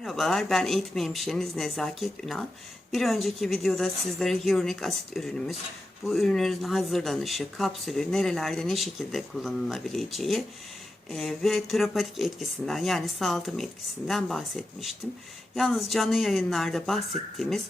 Merhabalar, ben eğitim hemşireniz Nezaket Ünal. Bir önceki videoda sizlere hyaluronik asit ürünümüz, bu ürünün hazırlanışı, kapsülü, nerelerde ne şekilde kullanılabileceği e, ve terapatik etkisinden yani sağaltım etkisinden bahsetmiştim. Yalnız canlı yayınlarda bahsettiğimiz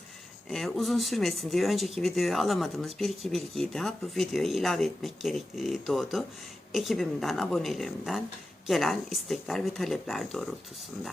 e, uzun sürmesin diye önceki videoyu alamadığımız bir iki bilgiyi daha bu videoya ilave etmek gerekliliği doğdu. Ekibimden, abonelerimden gelen istekler ve talepler doğrultusunda.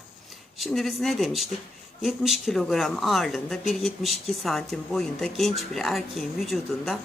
Şimdi biz ne demiştik? 70 kilogram ağırlığında 1.72 santim boyunda genç bir erkeğin vücudunda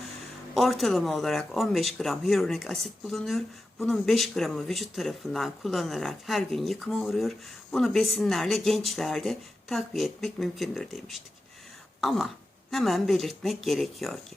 ortalama olarak 15 gram hyaluronik asit bulunuyor. Bunun 5 gramı vücut tarafından kullanılarak her gün yıkıma uğruyor. Bunu besinlerle gençlerde takviye etmek mümkündür demiştik. Ama hemen belirtmek gerekiyor ki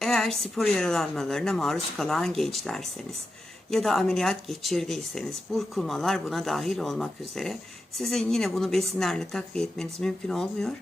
eğer spor yaralanmalarına maruz kalan gençlerseniz ya da ameliyat geçirdiyseniz burkulmalar buna dahil olmak üzere sizin yine bunu besinlerle takviye etmeniz mümkün olmuyor.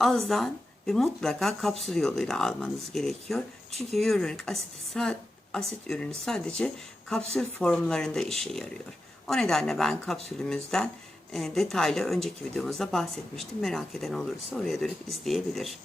Azdan ve mutlaka kapsül yoluyla almanız gerekiyor. Çünkü hyaluronik asit, asit ürünü sadece kapsül formlarında işe yarıyor. O nedenle ben kapsülümüzden e, detaylı önceki videomuzda bahsetmiştim. Merak eden olursa oraya dönüp izleyebilir.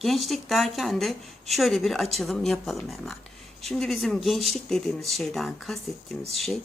Gençlik derken de şöyle bir açılım yapalım hemen. Şimdi bizim gençlik dediğimiz şeyden kastettiğimiz şey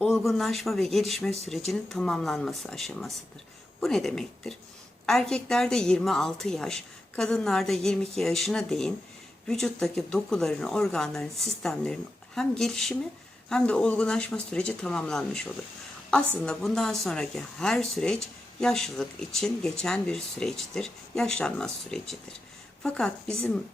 olgunlaşma ve gelişme sürecinin tamamlanması aşamasıdır. Bu ne demektir? Erkeklerde 26 yaş, kadınlarda 22 yaşına değin vücuttaki dokuların, organların, sistemlerin hem gelişimi hem de olgunlaşma süreci tamamlanmış olur. Aslında bundan sonraki her süreç yaşlılık için geçen bir süreçtir. Yaşlanma sürecidir. Fakat bizim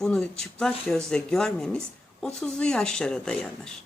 bunu çıplak gözle görmemiz 30'lu yaşlara dayanır.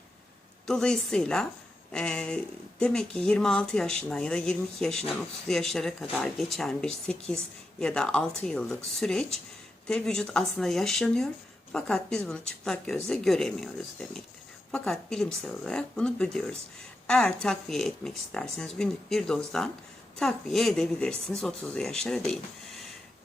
Dolayısıyla e, demek ki 26 yaşından ya da 22 yaşından 30'lu yaşlara kadar geçen bir 8 ya da 6 yıllık süreç de vücut aslında yaşlanıyor fakat biz bunu çıplak gözle göremiyoruz demektir. Fakat bilimsel olarak bunu biliyoruz. Eğer takviye etmek isterseniz günlük bir dozdan takviye edebilirsiniz 30'lu yaşlara değil.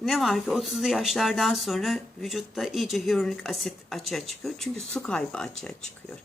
Ne var ki 30'lu yaşlardan sonra vücutta iyice hyaluronik asit açığa çıkıyor. Çünkü su kaybı açığa çıkıyor.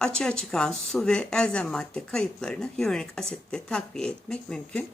Açığa çıkan su ve elzem madde kayıplarını hyaluronik asitle takviye etmek mümkün.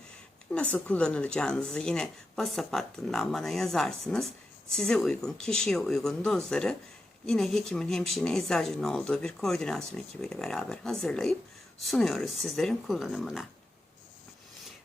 Nasıl kullanılacağınızı yine WhatsApp hattından bana yazarsınız. Size uygun, kişiye uygun dozları yine hekimin, hemşirenin, eczacının olduğu bir koordinasyon ekibiyle beraber hazırlayıp sunuyoruz sizlerin kullanımına.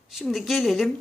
Şimdi gelelim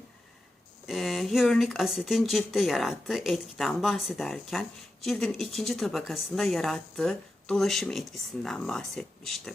e, hyaluronik asitin ciltte yarattığı etkiden bahsederken cildin ikinci tabakasında yarattığı dolaşım etkisinden bahsetmiştim.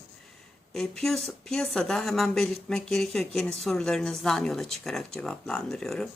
E, piyas piyasada hemen belirtmek gerekiyor. Gene sorularınızdan yola çıkarak cevaplandırıyorum.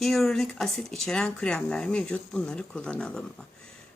Hyaluronik asit içeren kremler mevcut. Bunları kullanalım mı?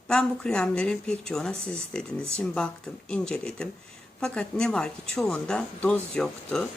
Ben bu kremlerin pek çoğuna siz istediğiniz için baktım, inceledim. Fakat ne var ki çoğunda doz yoktu.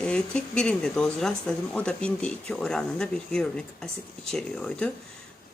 E, tek birinde doz rastladım. O da binde iki oranında bir hyaluronik asit içeriyordu.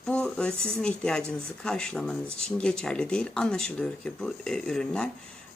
Bu e, sizin ihtiyacınızı karşılamanız için geçerli değil. Anlaşılıyor ki bu e, ürünler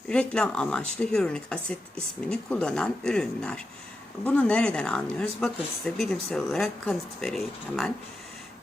reklam amaçlı hyaluronik asit ismini kullanan ürünler. Bunu nereden anlıyoruz? Bakın size bilimsel olarak kanıt vereyim hemen.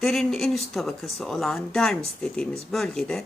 Derinin en üst tabakası olan dermis dediğimiz bölgede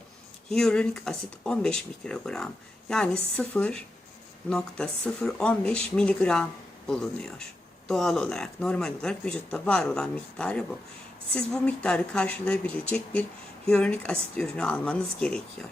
hyaluronik asit 15 mikrogram yani 0.015 miligram bulunuyor. Doğal olarak, normal olarak vücutta var olan miktarı bu. Siz bu miktarı karşılayabilecek bir hyaluronik asit ürünü almanız gerekiyor.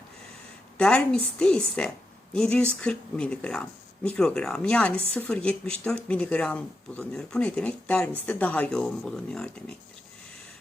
Dermiste ise 740 miligram, mikrogram yani 0.74 miligram bulunuyor. Bu ne demek? Dermiste daha yoğun bulunuyor demektir.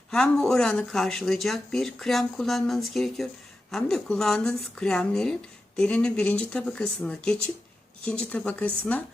Hem bu oranı karşılayacak bir krem kullanmanız gerekiyor hem de kullandığınız kremlerin derinin birinci tabakasını geçip ikinci tabakasına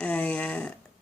e,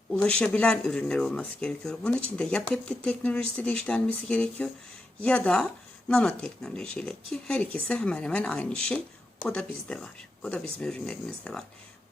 ulaşabilen ürünler olması gerekiyor. Bunun için de ya peptit teknolojisiyle işlenmesi gerekiyor ya da nanoteknolojiyle ki her ikisi hemen hemen aynı şey. O da bizde var. O da bizim ürünlerimizde var.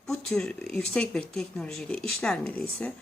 Bu tür yüksek bir teknolojiyle işlenmediyse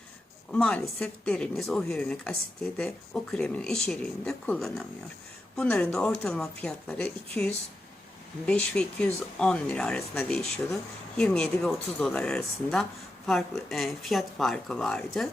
maalesef deriniz o hyaluronik asiti de o kremin içeriğinde kullanamıyor. Bunların da ortalama fiyatları 205 ve 210 lira arasında değişiyordu. 27 ve 30 dolar arasında farklı e, fiyat farkı vardı.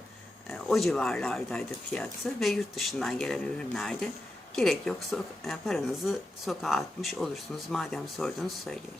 E, o civarlardaydı fiyatı ve yurt dışından gelen ürünlerde gerek yok so- e, paranızı sokağa atmış olursunuz. Madem sordunuz söyleyelim.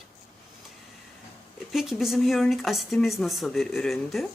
E, Peki bizim hyaluronik asitimiz nasıl bir üründü?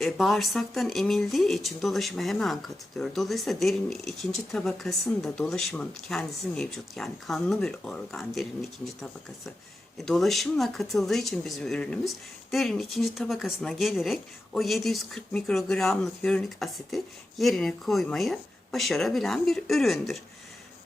e, bağırsaktan emildiği için dolaşıma hemen katılıyor. Dolayısıyla derinin ikinci tabakasında dolaşımın kendisi mevcut. Yani kanlı bir organ derinin ikinci tabakası. E, dolaşımla katıldığı için bizim ürünümüz derinin ikinci tabakasına gelerek o 740 mikrogramlık hyaluronik asiti yerine koymayı başarabilen bir üründür.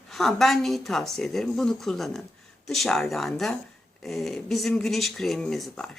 Ha ben neyi tavsiye ederim? Bunu kullanın. Dışarıdan da e, bizim güneş kremimiz var.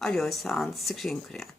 Aloe Sun Screen Krem.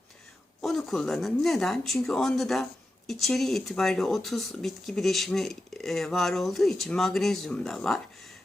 Onu kullanın. Neden? Çünkü onda da içeriği itibariyle 30 bitki bileşimi e, var olduğu için magnezyum da var.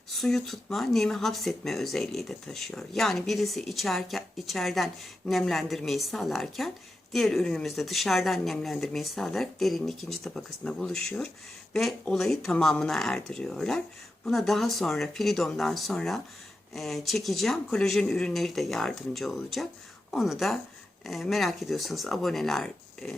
Suyu tutma, nemi hapsetme özelliği de taşıyor. Yani birisi içerken, içeriden nemlendirmeyi sağlarken diğer ürünümüzde dışarıdan nemlendirmeyi sağlayarak derinin ikinci tabakasında buluşuyor ve olayı tamamına erdiriyorlar. Buna daha sonra Freedom'dan sonra e, çekeceğim kolajen ürünleri de yardımcı olacak. Onu da e, merak ediyorsanız aboneler e,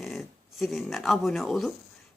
zilinden abone olup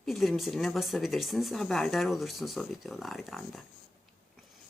bildirim ziline basabilirsiniz. Haberdar olursunuz o videolardan da.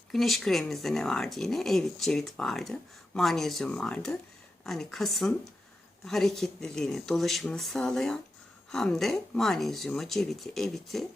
Güneş kremimizde ne vardı yine? Evet cevit vardı. Magnezyum vardı. Hani kasın hareketliliğini, dolaşımını sağlayan hem de magnezyumu, ceviti, eviti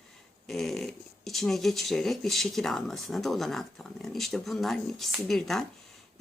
e, içine geçirerek bir şekil almasına da olanak tanıyan. İşte bunların ikisi birden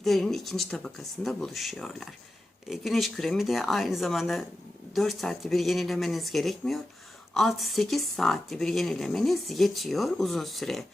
derinin ikinci tabakasında buluşuyorlar. E, güneş kremi de aynı zamanda 4 saatte bir yenilemeniz gerekmiyor. 6-8 saatte bir yenilemeniz yetiyor. Uzun süre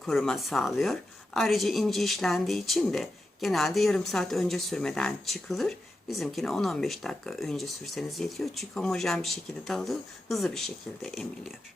koruma sağlıyor. Ayrıca ince işlendiği için de genelde yarım saat önce sürmeden çıkılır. Bizimkine 10-15 dakika önce sürseniz yetiyor. Çünkü homojen bir şekilde dağılıyor, hızlı bir şekilde emiliyor.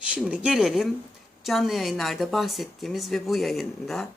Şimdi gelelim canlı yayınlarda bahsettiğimiz ve bu yayında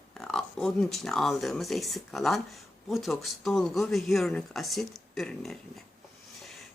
onun için aldığımız eksik kalan botoks, dolgu ve hyaluronik asit ürünlerine.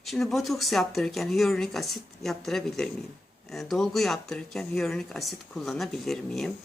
Şimdi botoks yaptırırken hyaluronik asit yaptırabilir miyim? E, dolgu yaptırırken hyaluronik asit kullanabilir miyim?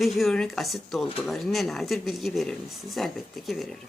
Ve hyaluronik asit dolguları nelerdir bilgi verir misiniz? Elbette ki veririm.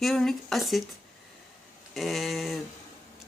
Hyaluronik asit e,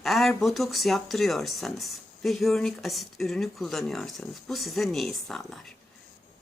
eğer botoks yaptırıyorsanız ve hyaluronik asit ürünü kullanıyorsanız bu size neyi sağlar?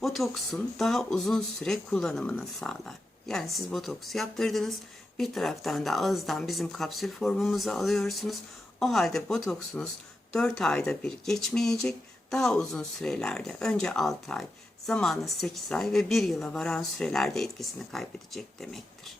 Botoksun daha uzun süre kullanımını sağlar. Yani siz botoks yaptırdınız. Bir taraftan da ağızdan bizim kapsül formumuzu alıyorsunuz. O halde botoksunuz 4 ayda bir geçmeyecek. Daha uzun sürelerde önce 6 ay, zamanla 8 ay ve 1 yıla varan sürelerde etkisini kaybedecek demektir.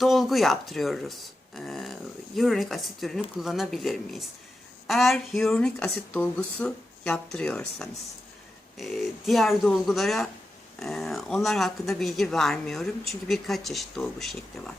Dolgu yaptırıyoruz. Ee, asit ürünü kullanabilir miyiz? Eğer hyaluronik asit dolgusu yaptırıyorsanız, e, diğer dolgulara e, onlar hakkında bilgi vermiyorum. Çünkü birkaç çeşit dolgu şekli var.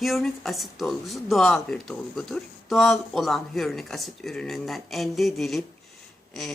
Hyaluronik asit dolgusu doğal bir dolgudur. Doğal olan hyaluronik asit ürününden elde edilip e,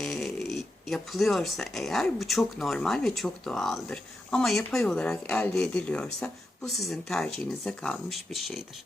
yapılıyorsa eğer bu çok normal ve çok doğaldır. Ama yapay olarak elde ediliyorsa bu sizin tercihinize kalmış bir şeydir.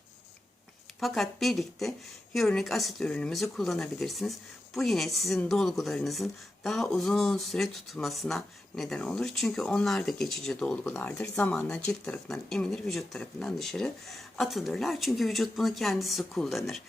Fakat birlikte hyaluronik asit ürünümüzü kullanabilirsiniz. Bu yine sizin dolgularınızın daha uzun süre tutmasına neden olur. Çünkü onlar da geçici dolgulardır. Zamanla cilt tarafından emilir, vücut tarafından dışarı atılırlar. Çünkü vücut bunu kendisi kullanır.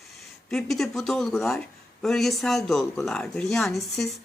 Ve bir de bu dolgular bölgesel dolgulardır. Yani siz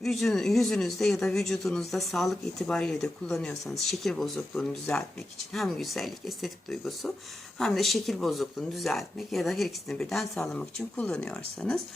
yüzünüzde ya da vücudunuzda sağlık itibariyle de kullanıyorsanız şekil bozukluğunu düzeltmek için hem güzellik, estetik duygusu hem de şekil bozukluğunu düzeltmek ya da her ikisini birden sağlamak için kullanıyorsanız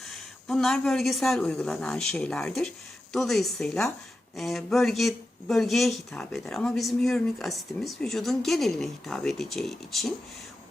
bunlar bölgesel uygulanan şeylerdir. Dolayısıyla e, bölge bölgeye hitap eder. Ama bizim hyaluronik asitimiz vücudun geneline hitap edeceği için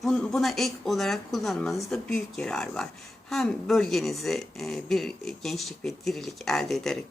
buna ek olarak kullanmanızda büyük yarar var. Hem bölgenizi e, bir gençlik ve dirilik elde ederek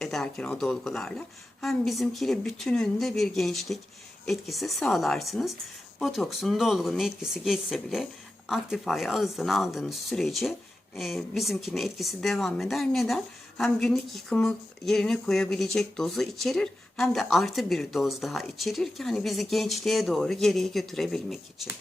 ederken o dolgularla hem bizimkiyle bütününde bir gençlik etkisi sağlarsınız. Botoksun dolgunun etkisi geçse bile aktifayı ağızdan aldığınız sürece e, bizimkinin etkisi devam eder. Neden? Hem günlük yıkımı yerine koyabilecek dozu içerir hem de artı bir doz daha içerir ki hani bizi gençliğe doğru geriye götürebilmek için.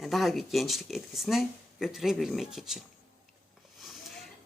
Yani daha bir gençlik etkisine götürebilmek için.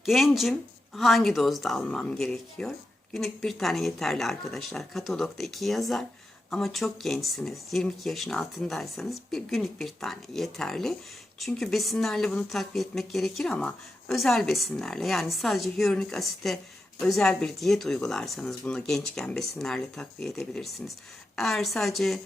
Gencim hangi dozda almam gerekiyor? Günlük bir tane yeterli arkadaşlar. Katalogda iki yazar ama çok gençsiniz. 22 yaşın altındaysanız bir günlük bir tane yeterli. Çünkü besinlerle bunu takviye etmek gerekir ama özel besinlerle yani sadece hyaluronik asite özel bir diyet uygularsanız bunu gençken besinlerle takviye edebilirsiniz. Eğer sadece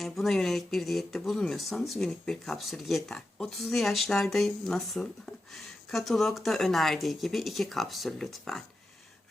e, buna yönelik bir diyette bulunmuyorsanız günlük bir kapsül yeter. 30'lu yaşlardayım nasıl? Katalogda önerdiği gibi iki kapsül lütfen.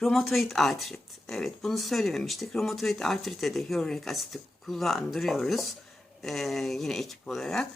Romatoid artrit. Evet bunu söylememiştik. Romatoid artrite de hyaluronik asiti kullandırıyoruz. Ee, yine ekip olarak.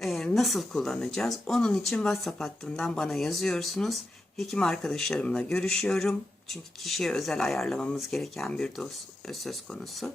Ee, nasıl kullanacağız? Onun için WhatsApp hattımdan bana yazıyorsunuz. Hekim arkadaşlarımla görüşüyorum. Çünkü kişiye özel ayarlamamız gereken bir doz söz konusu.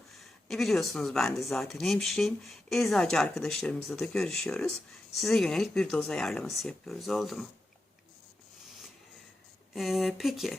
E biliyorsunuz ben de zaten hemşireyim. Eczacı arkadaşlarımızla da görüşüyoruz. Size yönelik bir doz ayarlaması yapıyoruz. Oldu mu? Ee, peki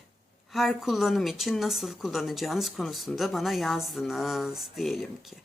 her kullanım için nasıl kullanacağınız konusunda bana yazdınız diyelim ki.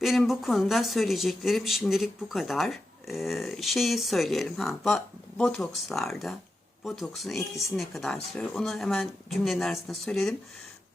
Benim bu konuda söyleyeceklerim şimdilik bu kadar. Ee, şeyi söyleyelim ha botokslarda botoksun etkisi ne kadar sürer onu hemen cümlenin arasında söyledim.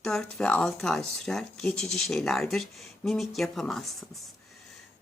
4 ve 6 ay sürer. Geçici şeylerdir. Mimik yapamazsınız.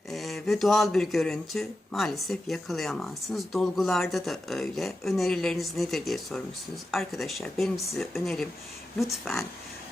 Ee, ve doğal bir görüntü maalesef yakalayamazsınız. Dolgularda da öyle. Önerileriniz nedir diye sormuşsunuz. Arkadaşlar benim size önerim lütfen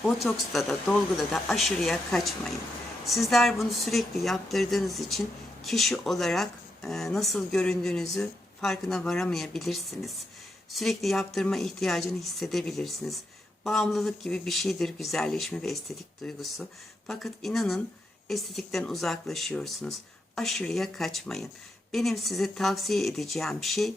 botoksta da dolguda da aşırıya kaçmayın. Sizler bunu sürekli yaptırdığınız için kişi olarak e, nasıl göründüğünüzü farkına varamayabilirsiniz. Sürekli yaptırma ihtiyacını hissedebilirsiniz. Bağımlılık gibi bir şeydir güzelleşme ve estetik duygusu. Fakat inanın estetikten uzaklaşıyorsunuz. Aşırıya kaçmayın. Benim size tavsiye edeceğim şey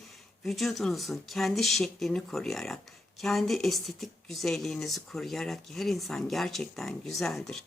vücudunuzun kendi şeklini koruyarak, kendi estetik güzelliğinizi koruyarak her insan gerçekten güzeldir.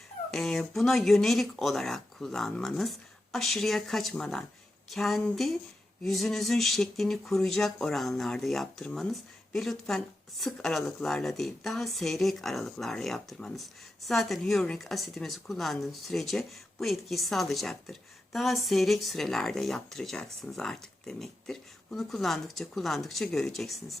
Ee, buna yönelik olarak kullanmanız, aşırıya kaçmadan kendi yüzünüzün şeklini koruyacak oranlarda yaptırmanız ve lütfen sık aralıklarla değil, daha seyrek aralıklarla yaptırmanız. Zaten hyaluronik asidimizi kullandığınız sürece bu etkiyi sağlayacaktır. Daha seyrek sürelerde yaptıracaksınız artık demektir. Bunu kullandıkça kullandıkça göreceksiniz.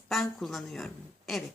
Ben kullanıyorum. Evet.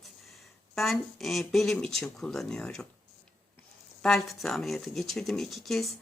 Ben e, belim için kullanıyorum. Bel fıtığı ameliyatı geçirdim iki kez.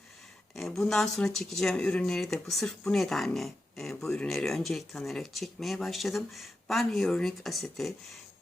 E, Bundan sonra çekeceğim ürünleri de bu sırf bu nedenle e, bu ürünleri öncelik tanıyarak çekmeye başladım. Ben hyaluronik asiti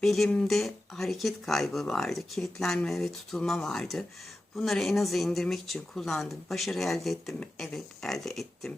belimde hareket kaybı vardı, kilitlenme ve tutulma vardı. Bunları en aza indirmek için kullandım. Başarı elde ettim mi? Evet, elde ettim.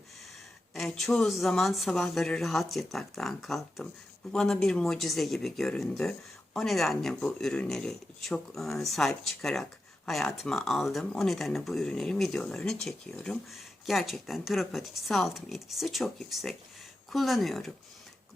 E, çoğu zaman sabahları rahat yataktan kalktım. Bu bana bir mucize gibi göründü. O nedenle bu ürünleri çok e, sahip çıkarak hayatıma aldım. O nedenle bu ürünlerin videolarını çekiyorum. Gerçekten terapatik sağaltım etkisi çok yüksek. Kullanıyorum.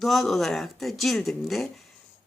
Doğal olarak da cildimde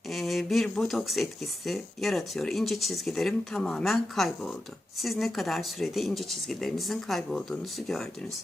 e, bir botoks etkisi yaratıyor. İnce çizgilerim tamamen kayboldu. Siz ne kadar sürede ince çizgilerinizin kaybolduğunuzu gördünüz.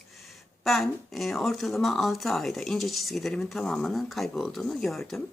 Ben e, ortalama 6 ayda ince çizgilerimin tamamının kaybolduğunu gördüm.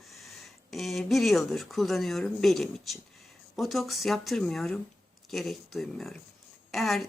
E, bir yıldır kullanıyorum belim için. Botoks yaptırmıyorum, gerek duymuyorum. Eğer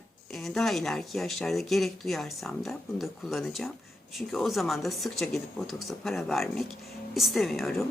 daha ileriki yaşlarda gerek duyarsam da bunu da kullanacağım. Çünkü o zaman da sıkça gidip botoksa para vermek istemiyorum.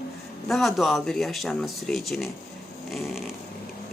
Daha doğal bir yaşlanma sürecini e,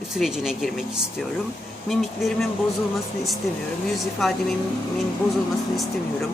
sürecine girmek istiyorum. Mimiklerimin bozulmasını istemiyorum. Yüz ifademin bozulmasını istemiyorum.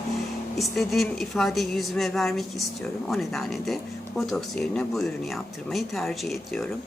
İstediğim ifadeyi yüzüme vermek istiyorum. O nedenle de botoks yerine bu ürünü yaptırmayı tercih ediyorum.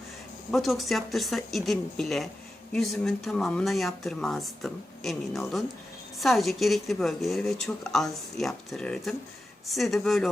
Botoks yaptırsa idim bile yüzümün tamamına yaptırmazdım emin olun. Sadece gerekli bölgeleri ve çok az yaptırırdım. Size de böyle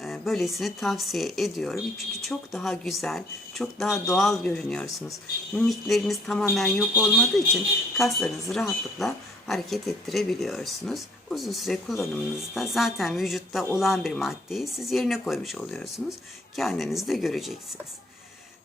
e, böylesini tavsiye ediyorum. Çünkü çok daha güzel, çok daha doğal görünüyorsunuz. Mimikleriniz tamamen yok olmadığı için kaslarınızı rahatlıkla hareket ettirebiliyorsunuz. Uzun süre kullanımınızda zaten vücutta olan bir maddeyi siz yerine koymuş oluyorsunuz. Kendiniz de göreceksiniz.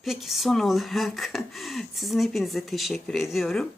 Peki son olarak sizin hepinize teşekkür ediyorum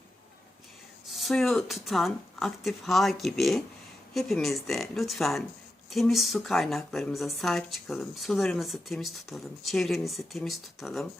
suyu tutan aktif ha gibi hepimiz de lütfen temiz su kaynaklarımıza sahip çıkalım. Sularımızı temiz tutalım, çevremizi temiz tutalım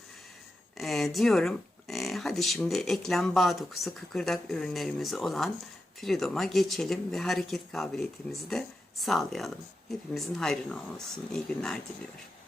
Ee, diyorum. Ee, hadi şimdi eklem bağ dokusu kıkırdak ürünlerimiz olan Freedom'a geçelim ve hareket kabiliyetimizi de sağlayalım. Hepimizin hayrına olsun. İyi günler diliyorum.